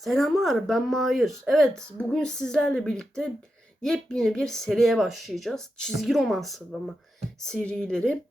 Selamlar ben Mahir. Evet bugün sizlerle birlikte yepyeni bir seriye başlayacağız. Çizgi roman sırlama serileri.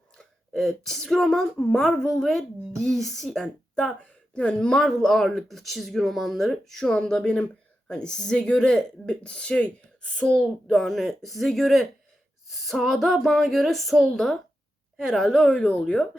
Ee, çizgi roman Marvel ve DC yani da yani Marvel ağırlıklı çizgi romanları şu anda benim hani size göre şey sol yani size göre sağda bana göre solda herhalde öyle oluyor.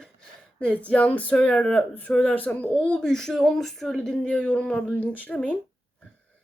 Evet yanlış söyler, söylersem o bir şey yanlış söyledin diye yorumlarda linçlemeyin.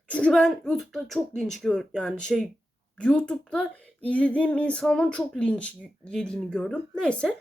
Çünkü ben YouTube'da çok linç gör yani şey YouTube'da izlediğim insanların çok linç yediğini gördüm. Neyse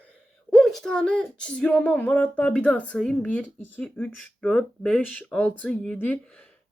12 tane çizgi roman var. Hatta bir daha sayayım. 1, 2, 3, 4, 5, 6, 7,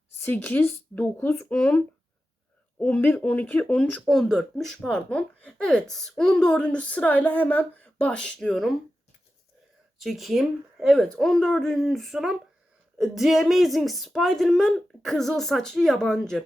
8, 9, 10, 11, 12, 13, 14'müş pardon. Evet 14. sırayla hemen başlıyorum çekeyim. Evet 14. sıram The Amazing Spider-Man Kızıl Saçlı Yabancı.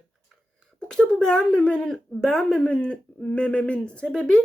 Bu kitabı beğenmemenin beğenmememin sebebi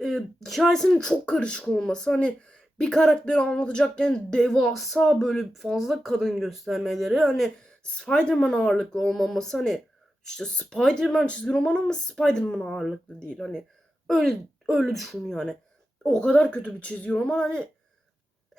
e, hikayesinin çok karışık olması. Hani bir karakteri anlatacakken devasa böyle fazla kadın göstermeleri. Hani Spider-Man ağırlıklı olmaması. Hani işte Spider-Man çizgi roman ama Spider-Man ağırlıklı değil. Hani öyle öyle düşün yani. O kadar kötü bir çizgi roman hani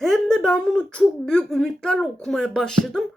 hem de ben bunu çok büyük ümitlerle okumaya başladım.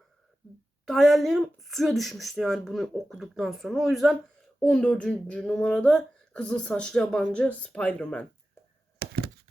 Hayallerim suya düşmüştü yani bunu okuduktan sonra. O yüzden 14. numarada Kızıl Saçlı Yabancı Spider-Man.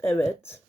Evet.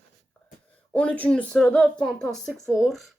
13. sırada Fantastic Four.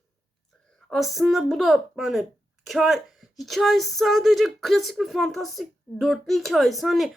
Aslında bu da hani hikaye, hikayesi sadece klasik bir fantastik dörtlü hikayesi. Hani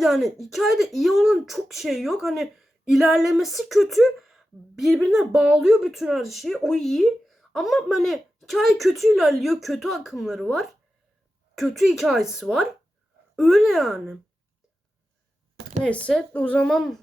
yani hikayede iyi olan çok şey yok. Hani ilerlemesi kötü birbirine bağlıyor bütün her şeyi. O iyi. Ama hani hikaye kötü ilerliyor. Kötü akımları var. Kötü hikayesi var. Öyle yani. Neyse o zaman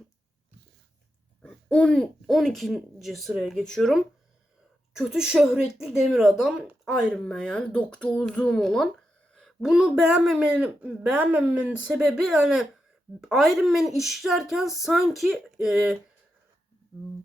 10 12. sıraya geçiyorum. Kötü şöhretli demir adam Iron Man yani doktorluğum olan. Bunu beğenmemenin beğenmemenin sebebi yani Iron Man işlerken sanki e,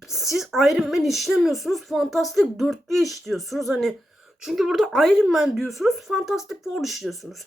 siz Iron Man işlemiyorsunuz. Fantastic dörtlü işliyorsunuz. Hani çünkü burada Iron Man diyorsunuz. Fantastic Four işliyorsunuz.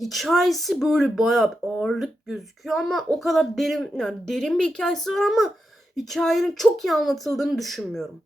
Hikayesi böyle bayağı ağırlık gözüküyor ama o kadar derin yani derin bir hikayesi var ama hikayenin çok iyi anlatıldığını düşünmüyorum.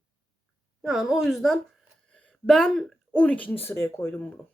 Yani o yüzden ben 12. sıraya koydum bunu.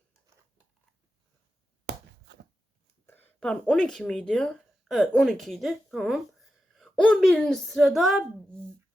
Pardon 12 miydi ya? Evet 12 idi. Tamam. 11. sırada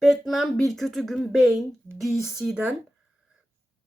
Batman Bir Kötü Gün Bane DC'den.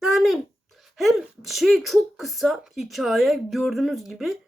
Yani hem şey çok kısa hikaye gördüğünüz gibi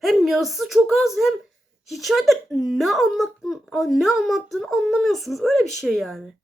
hem yazısı çok az hem hikayede ne anlattın ne anlattığını anlamıyorsunuz. Öyle bir şey yani.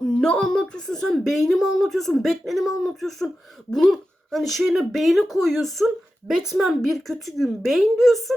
Ne anlatıyorsun sen? Beyni mi anlatıyorsun? Batman'i mi anlatıyorsun? Bunun hani şeyine beyni koyuyorsun. Batman bir kötü gün Bane diyorsun.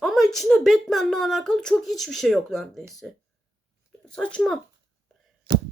Ama içinde Batman'le alakalı çok hiçbir şey yok neredeyse. Saçma.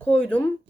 Koydum.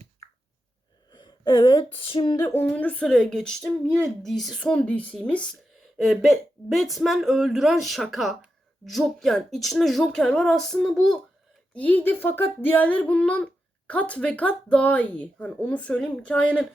Evet şimdi 10. sıraya geçtim. Yine DC son DC'miz. Ee, Batman öldüren şaka. Joker içinde Joker var. Aslında bu iyiydi fakat diğerleri bundan kat ve kat daha iyi. Hani onu söyleyeyim. Hikayenin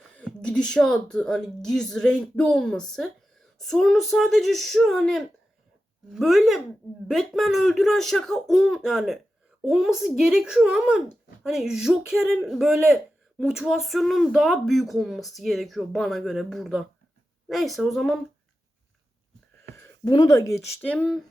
gidişatı hani giz renkli olması. Sorunu sadece şu hani böyle Batman öldüren şaka ol yani olması gerekiyor ama hani Joker'in böyle motivasyonunun daha büyük olması gerekiyor bana göre burada. Neyse o zaman bunu da geçtim.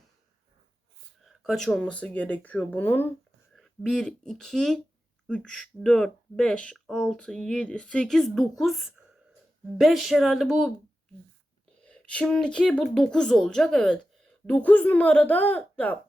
Kaç olması gerekiyor bunun? 1, 2, 3, 4, 5, 6, 7, 8, 9. 5 herhalde bu şimdiki bu 9 olacak evet. 9 numarada ya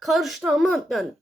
karıştı ama yani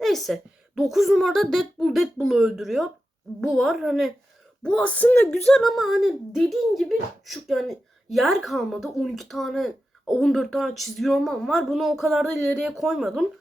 neyse. 9 numarada Deadpool Deadpool'u öldürüyor. Bu var hani bu aslında güzel ama hani dediğin gibi şu yani yer kalmadı. 12 tane 14 tane çizgi roman var. Bunu o kadar da ileriye koymadım.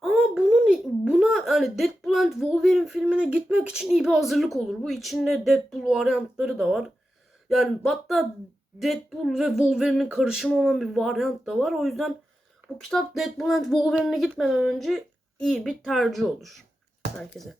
Ama bunun buna hani Deadpool and Wolverine filmine gitmek için iyi bir hazırlık olur. Bu içinde Deadpool varyantları da var. Yani hatta Deadpool ve Wolverine'in karışımı olan bir varyant da var. O yüzden bu kitap Deadpool and Wolverine'e gitmeden önce iyi bir tercih olur herkese.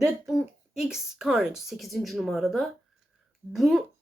Deadpool X Carnage 8. numarada. Bu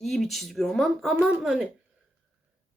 iyi bir çizgi roman ama hani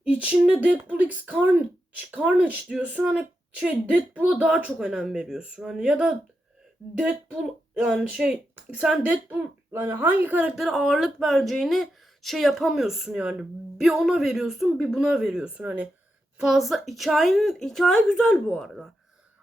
içinde Deadpool X Carnage, Carnage diyorsun hani şey Deadpool'a daha çok önem veriyorsun. Hani ya da Deadpool yani şey sen Deadpool yani hangi karaktere ağırlık vereceğini şey yapamıyorsun yani. Bir ona veriyorsun, bir buna veriyorsun. Hani fazla hikayenin hikaye güzel bu arada.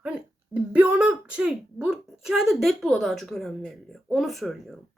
Hani bir ona şey bu hikayede Deadpool'a daha çok önem veriliyor. Onu söylüyorum.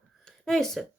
Neyse.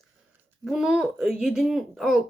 Bunu 7.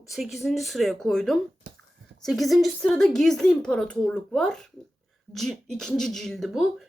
8. sıraya koydum. 8. sırada Gizli İmparatorluk var. C- ikinci cildi bu.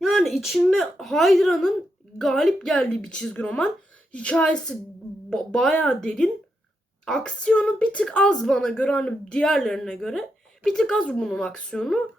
Yani içinde Hydra'nın galip geldiği bir çizgi roman. Hikayesi ba- bayağı derin. Aksiyonu bir tık az bana göre hani diğerlerine göre. Bir tık az bunun aksiyonu.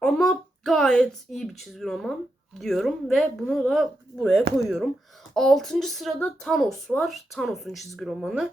Ama gayet iyi bir çizgi roman diyorum ve bunu da buraya koyuyorum. 6. sırada Thanos var. Thanos'un çizgi romanı.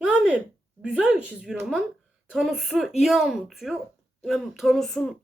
Yani güzel bir çizgi roman. Thanos'u iyi anlatıyor. Hem Thanos'un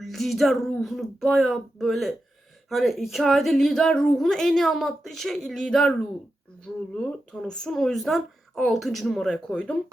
lider ruhunu baya böyle hani hikayede lider ruhunu en iyi anlattığı şey lider ruhu, ruhu Thanos'un. O yüzden 6. numaraya koydum.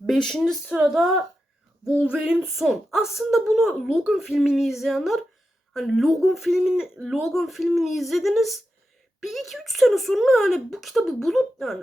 5. sırada Wolverine Son. Aslında bunu Logan filmini izleyenler hani Logan filmini Logan filmini izlediniz. Bir iki üç sene sonra hani bu kitabı bulup yani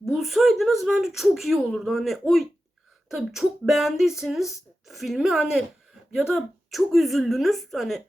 bulsaydınız bence çok iyi olurdu. Hani o tabii çok beğendiyseniz filmi hani ya da çok üzüldünüz hani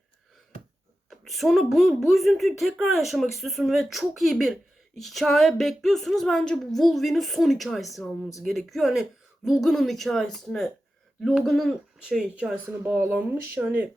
sonra bu, bu üzüntüyü tekrar yaşamak istiyorsun ve çok iyi bir hikaye bekliyorsunuz. Bence bu Wolverine'in son hikayesini almanız gerekiyor. Hani Logan'ın hikayesine Logan'ın şey hikayesine bağlanmış. Yani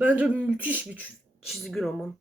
bence müthiş bir çiz- çizgi roman.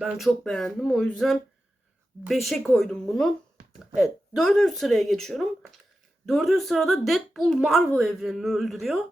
Ben çok beğendim. O yüzden 5'e koydum bunu. Evet. Dördüncü sıraya geçiyorum. Dördüncü sırada Deadpool Marvel evrenini öldürüyor.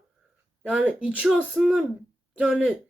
Yani içi aslında yani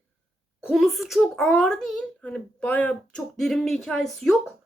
konusu çok ağır değil. Hani baya çok derin bir hikayesi yok.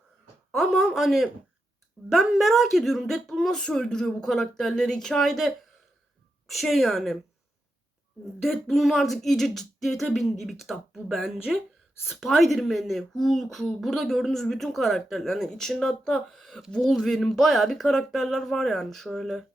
Ama hani ben merak ediyorum Deadpool nasıl öldürüyor bu karakterleri. Hikayede şey yani Deadpool'un artık iyice ciddiyete bindiği bir kitap bu bence. Spider-Man'i, Hulk'u, burada gördüğünüz bütün karakterler. Yani içinde hatta Wolverine'in bayağı bir karakterler var yani şöyle.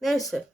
Neyse.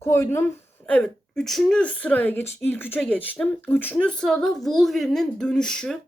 Koydum. Evet. Üçüncü sıraya geç, ilk üçe geçtim. Üçüncü sırada Wolverine'in dönüşü.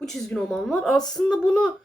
Bu çizgi roman var. Aslında bunu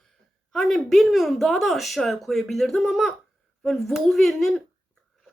hani bilmiyorum daha da aşağıya koyabilirdim ama hani Wolverine'in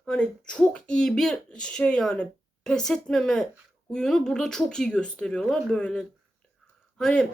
hani çok iyi bir şey yani pes etmeme huyunu burada çok iyi gösteriyorlar böyle. Hani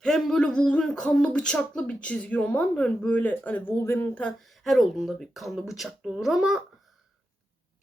hem böyle Wolverine kanlı bıçaklı bir çizgi roman hani böyle hani Wolverine'in ten- her olduğunda bir kanlı bıçaklı olur ama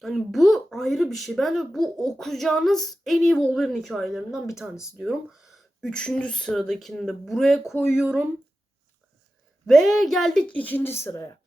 hani bu ayrı bir şey. Bence bu okuyacağınız en iyi Wolverine hikayelerinden bir tanesi diyorum. Üçüncü sıradakini de buraya koyuyorum. Ve geldik ikinci sıraya.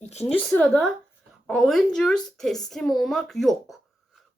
İkinci sırada Avengers teslim olmak yok.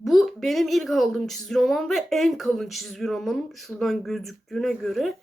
Bu benim ilk aldığım çizgi roman ve en kalın çizgi romanım. Şuradan gözüktüğüne göre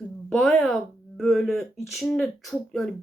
baya böyle içinde çok yani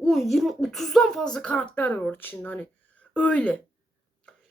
20 30'dan fazla karakter var içinde hani öyle.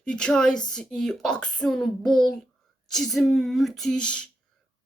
Hikayesi iyi, aksiyonu bol, çizim müthiş.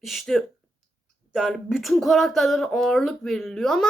İşte yani bütün karakterlere ağırlık veriliyor ama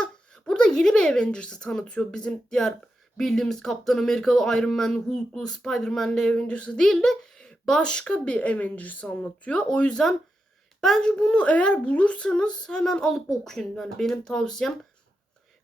burada yeni bir Avengers'ı tanıtıyor. Bizim diğer bildiğimiz Kaptan Amerikalı, Iron Man, Hulk'lu, Spider-Man'li Avengers'ı değil de başka bir Avengers'ı anlatıyor. O yüzden bence bunu eğer bulursanız hemen alıp okuyun. Yani benim tavsiyem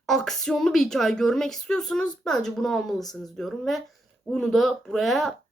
aksiyonlu bir hikaye görmek istiyorsanız bence bunu almalısınız diyorum ve bunu da buraya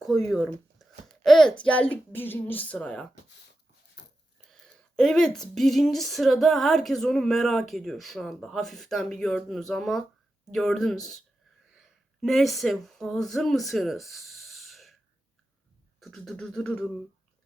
koyuyorum. Evet geldik birinci sıraya. Evet birinci sırada herkes onu merak ediyor şu anda. Hafiften bir gördünüz ama gördünüz. Neyse hazır mısınız?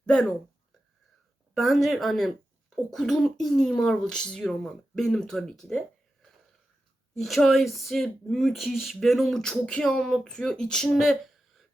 Venom. Bence hani okuduğum en iyi Marvel çizgi romanı. Benim tabii ki de. Hikayesi müthiş. Venom'u çok iyi anlatıyor. İçinde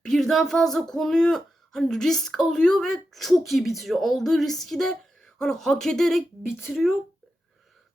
birden fazla konuyu hani risk alıyor ve çok iyi bitiriyor. Aldığı riski de hani hak ederek bitiriyor.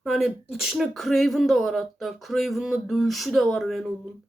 Hani içine Craven da var hatta. Craven'la dövüşü de var Venom'un.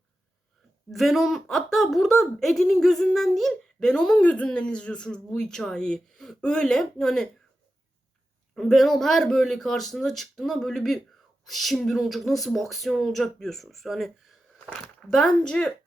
Venom hatta burada Eddie'nin gözünden değil Venom'un gözünden izliyorsunuz bu hikayeyi. Öyle yani Venom her böyle karşınıza çıktığında böyle bir şimdi ne olacak nasıl bir aksiyon olacak diyorsunuz. Yani bence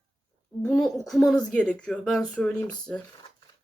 bunu okumanız gerekiyor. Ben söyleyeyim size.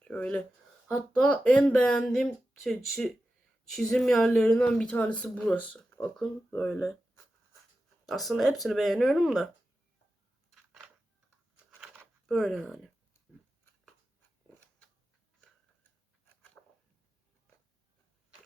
Şöyle. Hatta en beğendiğim çi- çizim yerlerinden bir tanesi burası. Bakın böyle. Aslında hepsini beğeniyorum da. Böyle yani.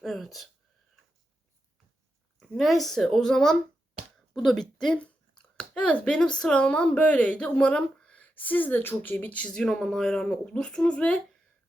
Evet. Neyse o zaman bu da bitti. Evet benim sıralamam böyleydi. Umarım siz de çok iyi bir çizgi roman hayranı olursunuz ve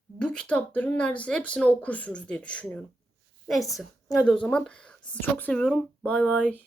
bu kitapların neredeyse hepsini okursunuz diye düşünüyorum. Neyse hadi o zaman sizi çok seviyorum. Bay bay.